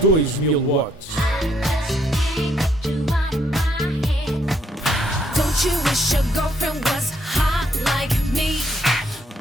2000 watts. Don't you wish your girlfriend was hot like me?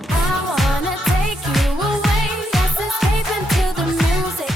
I wanna take you away. Let's escape into the music.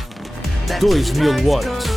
2000 watts.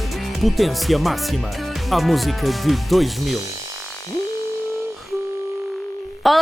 Potência máxima. A música de 2000.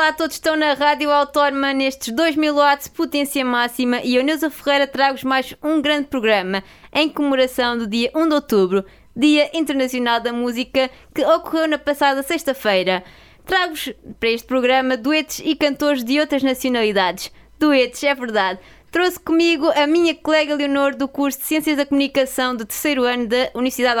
Olá a todos, estão na Rádio Autónoma nestes 2000 watts potência máxima e eu, Neuza Ferreira, trago-vos mais um grande programa em comemoração do dia 1 de outubro, Dia Internacional da Música, que ocorreu na passada sexta-feira. Trago-vos para este programa duetos e cantores de outras nacionalidades. Duetos, é verdade. Trouxe comigo a minha colega Leonor do curso de Ciências da Comunicação do terceiro ano da Universidade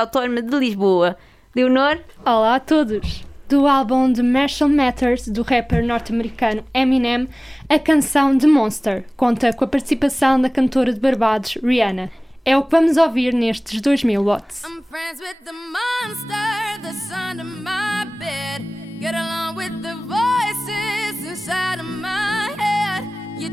Autónoma de Lisboa. Leonor? Olá a todos! Do álbum The Marshall Matters do rapper norte-americano Eminem, a canção The Monster conta com a participação da cantora de Barbados Rihanna. É o que vamos ouvir nestes 2000 watts. I'm friends with the monster that's under my bed. Get along with the voices inside of my head. You're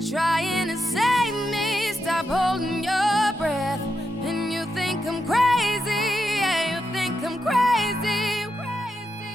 trying to save me, stop holding your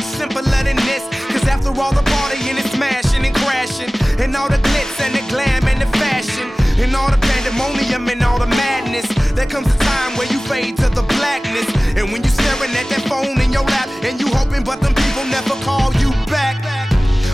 Much simpler than this. Cause after all the partying and smashing and crashing, and all the glitz and the glam and the fashion, and all the pandemonium and all the madness, there comes a time where you fade to the blackness. And when you're staring at that phone in your lap, and you hoping, but them people never call you back.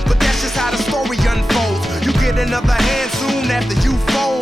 But that's just how the story unfolds. You get another hand soon after you fold.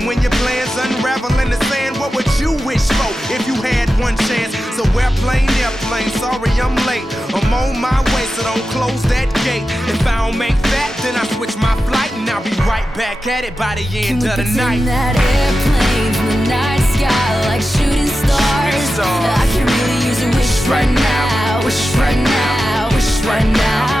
And when your plans unravel in the sand, what would you wish for if you had one chance? So airplane, airplane, sorry I'm late. I'm on my way, so don't close that gate. If I don't make that, then I switch my flight and I'll be right back at it by the end of the night. that airplanes in the night sky like shooting stars? stars. I can really use a wish right now, wish right now, wish right now. Can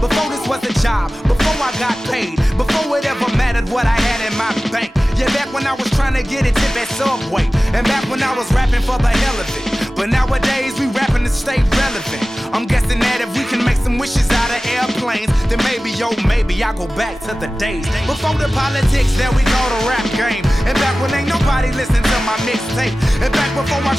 before this was a job, before I got paid, before it ever mattered what I had in my bank. Yeah, back when I was trying to get a tip at Subway, and back when I was rapping for the hell of it. But nowadays we rapping to stay relevant. I'm guessing that if we can make some wishes out of airplanes, then maybe, yo, maybe I'll go back to the days before the politics that we call the rap game, and back when ain't nobody listen to my mixtape, and back before I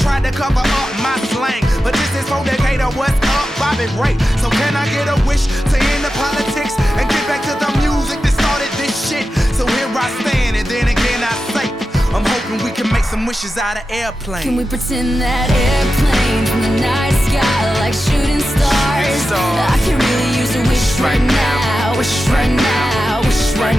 tried to cover up my slang. But this is for Decatur, what's up, Bobby Ray? So can I get a wish to end the politics and get back to the music that started this shit? So here I stand, and then again I say, I'm hoping we can make some wishes out of airplanes. Can we pretend that airplanes in the night sky like shooting stars? stars. I can really use a wish right now, wish right now, wish right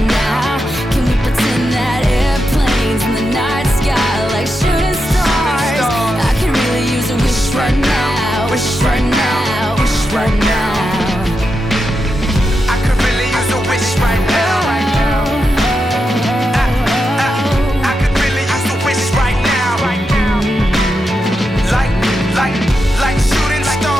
now.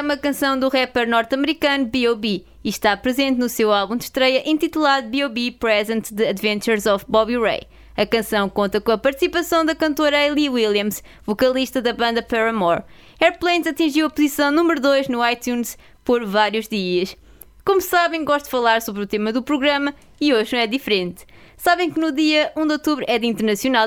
É uma canção do rapper norte-americano B.O.B. e está presente no seu álbum de estreia intitulado B.O.B. Present The Adventures of Bobby Ray. A canção conta com a participação da cantora Hayley Williams, vocalista da banda Paramore. Airplanes atingiu a posição número 2 no iTunes por vários dias. Como sabem, gosto de falar sobre o tema do programa e hoje não é diferente. Sabem que no dia 1 de outubro é Dia Internacional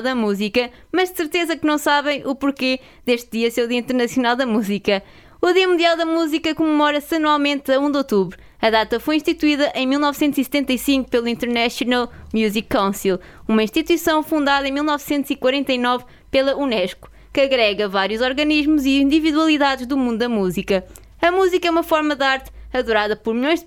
da Música, mas de certeza que não sabem o porquê deste dia ser o Dia Internacional da Música. O Dia Mundial da Música comemora-se anualmente a 1 de outubro. A data foi instituída em 1975 pelo International Music Council, uma instituição fundada em 1949 pela Unesco, que agrega vários organismos e individualidades do mundo da música. A música é uma forma de arte adorada por milhões de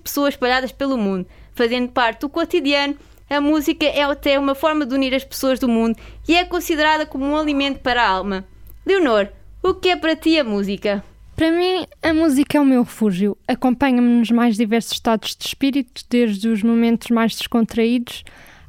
pessoas espalhadas pelo mundo, fazendo parte do cotidiano. A música é até uma forma de unir as pessoas do mundo e é considerada como um alimento para a alma. Leonor, o que é para ti a música? Para mim, a música é o meu refúgio. Acompanha-me nos mais diversos estados de espírito, desde os momentos mais descontraídos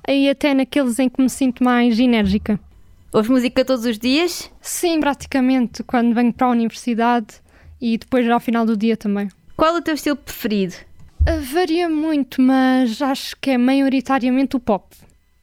e até naqueles em que me sinto mais enérgica. Ouves música todos os dias? Sim, praticamente, quando venho para a universidade e depois ao final do dia também. Qual o teu estilo preferido? Uh, Varia muito, mas acho que é maioritariamente o pop.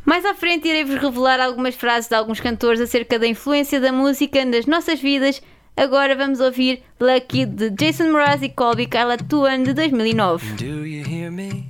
Mais à frente irei-vos revelar algumas frases de alguns cantores acerca da influência da música nas nossas vidas. Agora vamos ouvir Lucky de Jason Mraz e Colbie Caillat Tuan de 2009. Do you hear me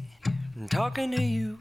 I'm talking to you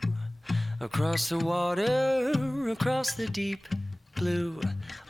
across the water, across the deep blue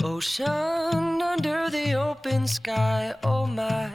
ocean, under the open sky? Oh my,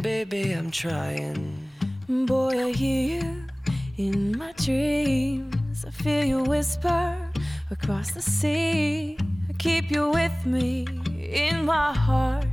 baby, I'm trying. Boy, I hear you in my dreams. I feel you whisper across the sea. I keep you with me in my heart.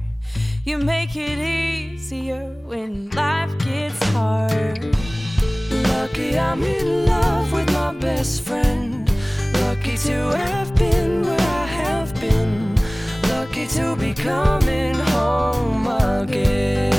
You make it easier when life gets hard. Lucky I'm in love with my best friend. Lucky to have been where I have been. Lucky to be coming home again.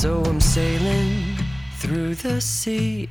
So I'm sailing through the sea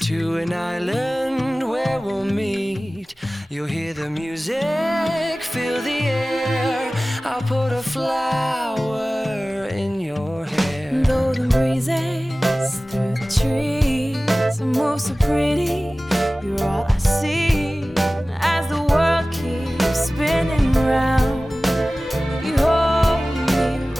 to an island where we'll meet. You'll hear the music, feel the air. I'll put a flower in your hair. Golden breezes through the trees, move so pretty.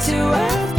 to earth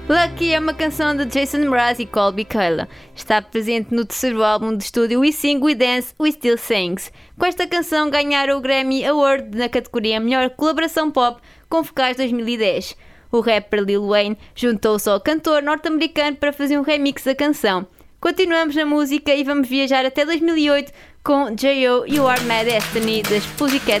canção de Jason Mraz e Colby Kayla. Está presente no terceiro álbum de estúdio We Sing, We Dance, We Still Sings. Com esta canção ganharam o Grammy Award na categoria Melhor Colaboração Pop com vocais 2010. O rapper Lil Wayne juntou-se ao cantor norte-americano para fazer um remix da canção. Continuamos na música e vamos viajar até 2008 com J.O. You Are My Destiny das Pussycat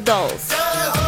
Dolls.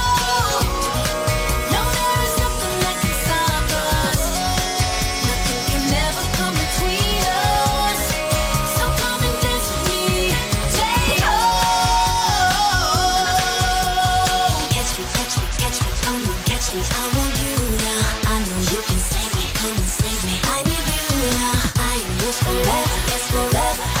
guess we'll love, I guess love.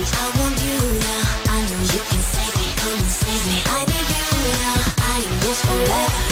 I want you now. I know you can save me. Come and save me. I need you now. I forever.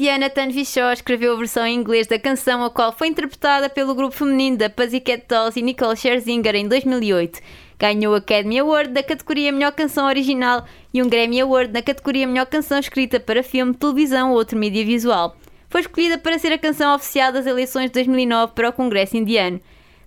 Indiana Tanvi Shaw escreveu a versão em inglês da canção, a qual foi interpretada pelo grupo feminino da Pussycat Dolls e Nicole Scherzinger em 2008. Ganhou o Academy Award da categoria Melhor Canção Original e um Grammy Award na categoria Melhor Canção Escrita para Filme, Televisão ou outro mídia visual. Foi escolhida para ser a canção oficial das eleições de 2009 para o Congresso Indiano.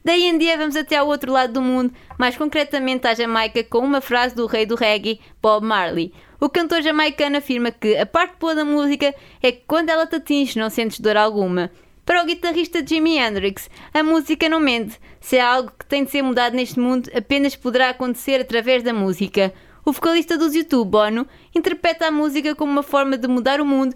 Da Índia vamos até ao outro lado do mundo, mais concretamente à Jamaica, com uma frase do rei do reggae, Bob Marley. O cantor jamaicano afirma que a parte boa da música é que quando ela te atinge não sentes dor alguma. Para o guitarrista Jimi Hendrix, a música não mente. Se há algo que tem de ser mudado neste mundo, apenas poderá acontecer através da música. O vocalista dos YouTube, Bono, interpreta a música como uma forma de mudar o mundo,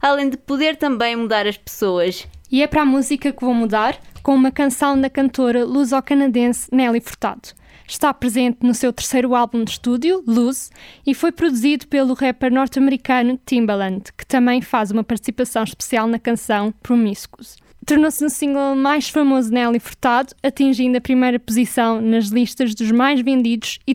além de poder também mudar as pessoas. E é para a música que vou mudar, com uma canção da cantora luso-canadense Nelly Furtado. Está presente no seu terceiro álbum de estúdio, Luz, e foi produzido pelo rapper norte-americano Timbaland, que também faz uma participação especial na canção Promiscuous. Tornou-se o single mais famoso Nelly Furtado, atingindo a primeira posição nas listas dos mais vendidos e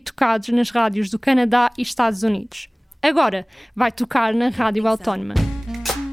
tocados nas rádios do Canadá e Estados Unidos. Agora vai tocar na Rádio Autónoma.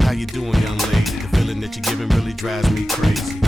How you doing, young lady? The feeling that you're giving really drives me crazy.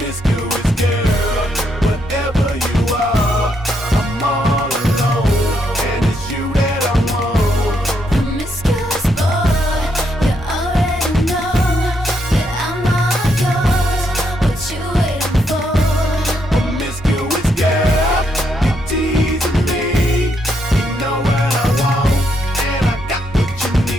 Promiscuous girl, whatever you are,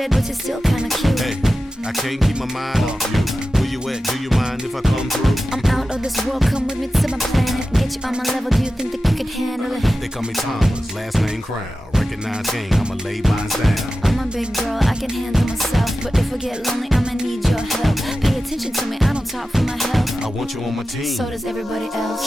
dead, but you're still kinda cute. Hey, I can't keep my mind off you. Where you at? Do you mind if I come through? I'm out of this world, come with me to my planet. Get you on my level, do you think that you could handle it? They call me Thomas, last name Crown. Recognize game, I'ma lay mine down. I'm a big girl, I can handle myself. But if I get lonely, I'ma need your help. Pay attention to me, I don't talk for my health. I want you on my team. So does everybody else.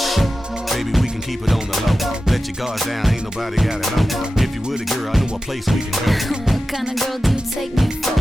Baby, we can keep it on the low. Let your guard down, ain't nobody gotta know. If you were the girl, I know a place we can go. kind of girl do you take me for?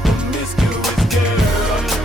Promiscuous girl,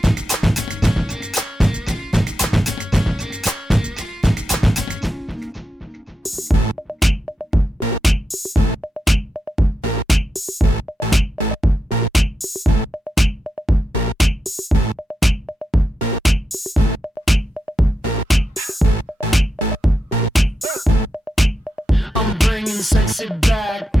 sexy back.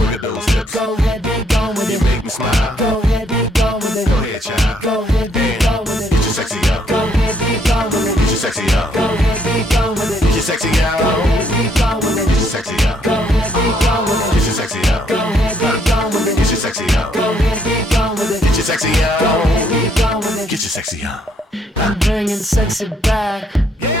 Sexy out. Go ahead, be gone with it. Get your sexy out. Go ahead, be gone with it. Get your sexy out. Go ahead, be gone with it. Get your sexy out. Go ahead, be gone with it. Get your sexy out. Go ahead, be gone with it. Get your sexy out. I'm bringing sexy back. Yeah.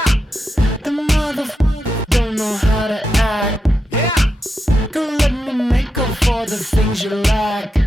The motherfucker don't know how to act. Yeah. Girl, let me make up for the things you lack.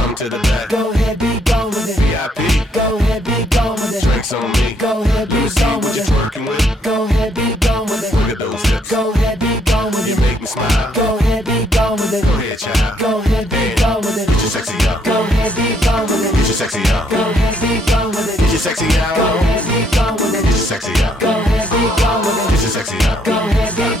With it. Get your sexy out. Go ahead, be gone with it. your sexy out. Go ahead, be gone with it. your sexy out. Go ahead, be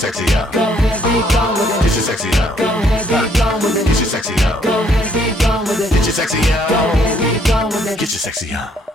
with Get your sexy out. Go ahead, be gone with Get it. your sexy out. Go ahead, be gone with Get it. your sexy out. Go ahead, be gone with it. Get your sexy Go ahead, be gone with it. Get your sexy out.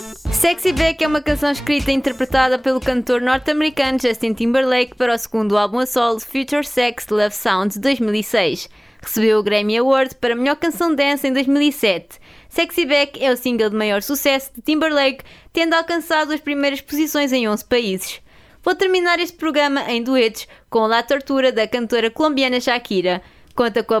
Sexy Back é uma canção escrita e interpretada pelo cantor norte-americano Justin Timberlake para o segundo álbum a solo Future Sex Love Sounds de 2006. Recebeu o Grammy Award para melhor canção dance em 2007. Sexy Back é o single de maior sucesso de Timberlake, tendo alcançado as primeiras posições em 11 países. Vou terminar este programa em duetos com La Tortura da cantora colombiana Shakira. Conta com a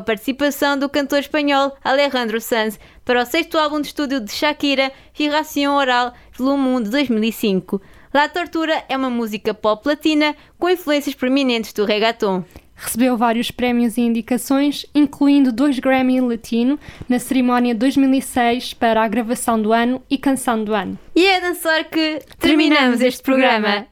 participação do cantor espanhol Alejandro Sanz para o sexto álbum de estúdio de Shakira, Giração Oral, volume 1 de 2005. La Tortura é uma música pop latina com influências prominentes do reggaeton. Recebeu vários prémios e indicações, incluindo dois Grammy Latino na cerimónia 2006 para a gravação do ano e canção do ano. E é a dançar que terminamos este programa.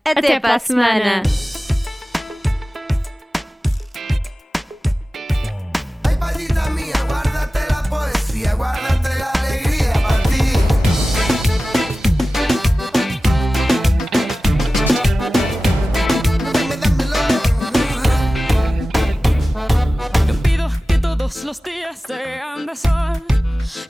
Até, para a semana. Ay,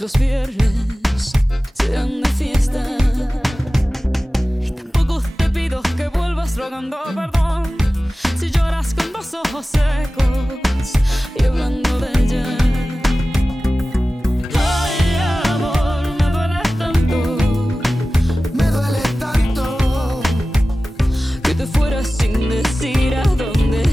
los viernes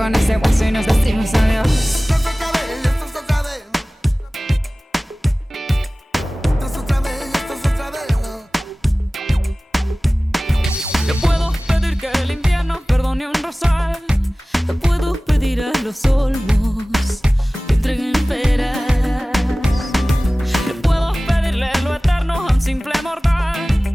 con ese hueso y nos decimos adiós.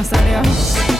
nos alegramos.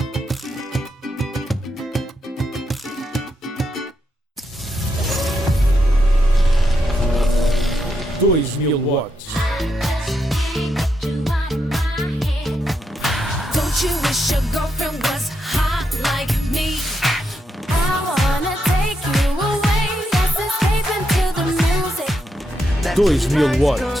2000 watts.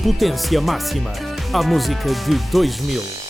Potência máxima. A música de 2000.